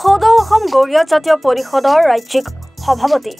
সদৌ অসম গৰীয়া জাতীয় পৰিষদৰ ৰাজ্যিক সভাপতি।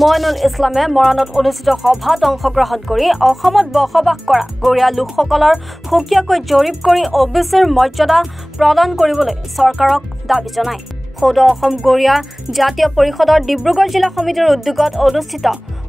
মইনুল ইছলামে মৰাণত অনুষ্ঠিত সভাত অংশগ্ৰহণ কৰি অসমত বসবাস কৰা গৰীয়া লোকসকলৰ সুকীয়াকৈ জৰীপ কৰি অ বি চিৰ মৰ্যাদা প্ৰদান কৰিবলৈ চৰকাৰক দাবী জনায়। সদৌ অসম গৰীয়া জাতীয় পৰিষদৰ ডিব্ৰুগড় জিলা সমিতিৰ উদ্যোগত অনুষ্ঠিত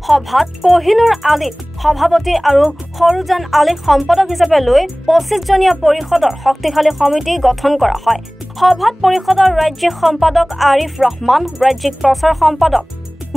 সভাত কহিনুৰ আলীক সভাপতি আৰু সৰুজান আলীক সম্পাদক হিচাপে লৈ পঁচিছজনীয়া পৰিষদৰ শক্তিশালী সমিতি গঠন কৰা হয়। সভাত পৰিষদৰ ৰাজ্যিক সম্পাদক আৰিফ ৰহমান ৰাজ্যিক প্ৰচাৰ সম্পাদক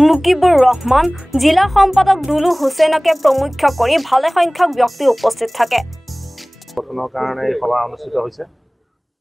মুকিবুৰ ৰহমান জিলা সম্পাদক দুলু হুছেইনকে প্ৰমুখ কৰি ভালেসংখ্যক ব্যক্তি উপস্থিত থাকে।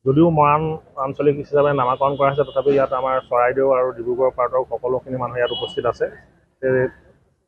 যদিও মৰাণ আঞ্চলিক হিচাপে নামাকৰণ কৰা হৈছে তথাপি ইয়াত আমাৰ চৰাইদেউ আৰু ডিব্ৰুগড় পাৰ্টৰ সকলোখিনি মানুহ ইয়াত উপস্থিত আছে।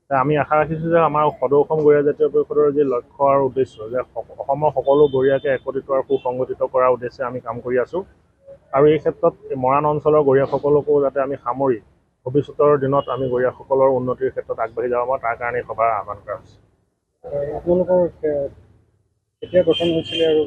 আমি আশা ৰাখিছোঁ যে আমাৰ সদৌ অসম গৰীয়া জাতীয় পৰিষদৰ যি লক্ষ্য আৰু উদ্দেশ্য যে অসমৰ সকলো গৰীয়াকে একত্ৰিত আৰু সুসংগঠিত কৰাৰ উদ্দেশ্যে আমি কাম কৰি আছোঁ। আৰু এই ক্ষেত্ৰত মৰাণ অঞ্চলৰ গৰীয়াসকলকো যাতে আমি সামৰি ভৱিষ্যতৰ দিনত আমি গৰীয়াসকলৰ উন্নতিৰ ক্ষেত্ৰত আগবাঢ়ি যাব পাৰোঁ তাৰ কাৰণে এই সভাৰ আহ্বান কৰা হৈছে। আপোনালোকৰ কেতিয়া গঠন হৈছিলে আৰু?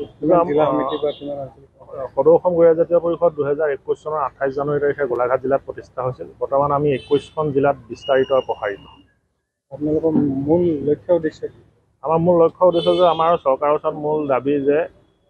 সদৌ অসম গৰীয়া জাতীয় পৰিষদ দুহেজাৰ একৈছ চনৰ আঠাইছ জানুৱাৰী তাৰিখে গোলাঘাট জিলাত প্ৰতিষ্ঠা হৈছিল। বৰ্তমান আমি একৈছখন জিলাত বিস্তাৰিত আৰু প্ৰসাৰিত। আপোনালোকৰ মূল লক্ষ্য উদ্দেশ্য আমাৰ মূল লক্ষ্য উদ্দেশ্য যে আমাৰ চৰকাৰৰ ওচৰত মূল দাবী যে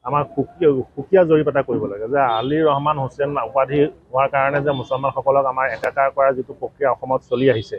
আমাৰ সুকীয়া সুকীয়া জৰীপ এটা কৰিব লাগে। যে আলী ৰহমান হুছেইন উপাধি হোৱাৰ কাৰণে যে মুছলমানসকলক আমাৰ একাকাৰ কৰাৰ যিটো প্ৰক্ৰিয়া অসমত চলি আহিছে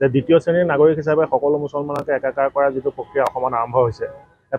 যে দ্বিতীয় শ্ৰেণীৰ নাগৰিক হিচাপে সকলো মুছলমানকে একাকাৰ কৰাৰ যিটো প্ৰক্ৰিয়া অসমত আৰম্ভ হৈছে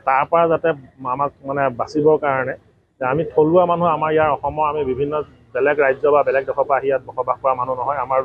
তাৰ পৰা যাতে আমাক মানে বাচিবৰ কাৰণে আমি থলুৱা মানুহ আমাৰ ইয়াৰ অসমৰ আমি বিভিন্ন বেলেগ ৰাজ্য বা বেলেগ দেশৰ পৰা আহি ইয়াত বসবাস কৰা মানুহ নহয় আমাৰ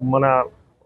মানে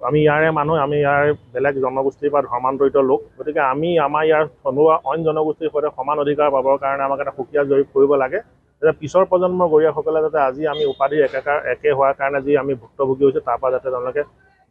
আমি ইয়াৰে মানুহ আমি ইয়াৰ বেলেগ জনগোষ্ঠীৰ বা ধৰ্মান্তৰিত লোক। গতিকে আমি আমাৰ ইয়াৰ থলুৱা অইন জনগোষ্ঠীৰ সৈতে সমান অধিকাৰ পাবৰ কাৰণে আমাক এটা সুকীয়া জৰীপ কৰিব লাগে। যাতে পিছৰ প্ৰজন্মৰ গৰীয়াসকলে যাতে আজি আমি উপাধিৰ একেকাৰ একে হোৱাৰ কাৰণে যি আমি ভুক্তভোগী হৈছোঁ তাৰ পৰা যাতে তেওঁলোকে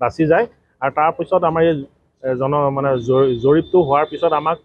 বাচি যায়। আৰু তাৰপিছত আমাৰ এই জন মানে জৰী- জৰীপটো হোৱাৰ পিছত আমাক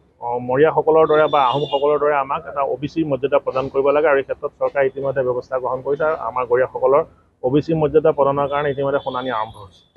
মৰীয়াসকলৰ দৰে বা আহোমসকলৰ দৰে আমাক এটা অ বি চি মৰ্যাদা প্ৰদান কৰিব লাগে। আৰু এই ক্ষেত্ৰত চৰকাৰে ইতিমধ্যে ব্যৱস্থা গ্ৰহণ কৰিছে। আৰু আমাৰ গৰীয়াসকলৰ অ বি চি মৰ্যাদা প্ৰদানৰ কাৰণে ইতিমধ্যে শুনানি আৰম্ভ হৈছে।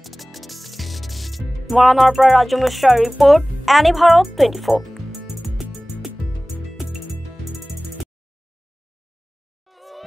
মৰাণৰ পৰা ৰাজু মিশ্ৰাৰ ৰিপৰ্ট এনি ভাৰত টুৱেণ্টি ফ'ৰ।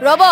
ৰ'ব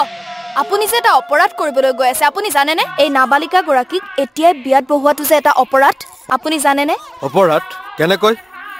আপুনি যে এটা অপৰাধ কৰিবলৈ গৈ আছে আপুনি জানেনে? এই নাবালিকাগৰাকীক এতিয়াই বিয়াত বহোৱাটো যে এটা অপৰাধ আপুনি জানেনে? অপৰাধ? কেনেকৈ?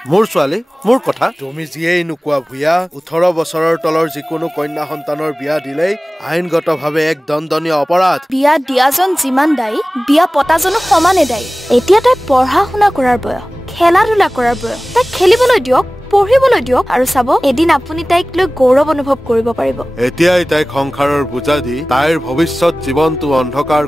মোৰ ছোৱালী মোৰ কথা। তুমি যিয়েই নোকোৱা ভূঞা ওঠৰ বছৰৰ তলৰ যিকোনো কন্যা সন্তানৰ বিয়া দিলেই আইনগতভাৱে এক দণ্ডনীয় অপৰাধ। বিয়া দিয়াজন যিমান দায়ী বিয়া পতাজনো সমানে দায়ী। এতিয়া তাই পঢ়া শুনা কৰাৰ বয়স খেলা ধূলা কৰাৰ বয়স। তাইক খেলিবলৈ দিয়ক পঢ়িবলৈ দিয়ক আৰু চাব এদিন আপুনি তাইক লৈ গৌৰৱ অনুভৱ কৰিব পাৰিব। এতিয়াই তাইক সংসাৰৰ বোজা দি তাইৰ ভৱিষ্যত জীৱনটো অন্ধকাৰ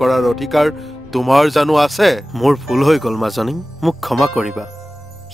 কৰাৰ অধিকাৰ তোমাৰ জানো আছে? মোৰ ভুল হৈ গ'ল মাজনী। মোক ক্ষমা কৰিবা।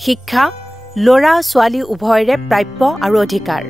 শিক্ষা ল'ৰা ছোৱালী উভয়ৰে প্ৰাপ্য আৰু অধিকাৰ।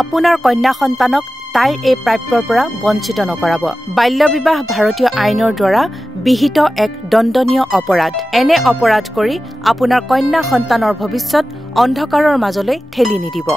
আপোনাৰ কন্যা সন্তানক তাইৰ এই প্ৰাপ্যৰ পৰা বঞ্চিত নকৰাব। বাল্য বিবাহ ভাৰতীয় আইনৰ দ্বাৰা বিহিত এক দণ্ডনীয় অপৰাধ। এনে অপৰাধ কৰি আপোনাৰ কন্যা সন্তানৰ ভৱিষ্যত অন্ধকাৰৰ মাজলৈ ঠেলি নিদিব।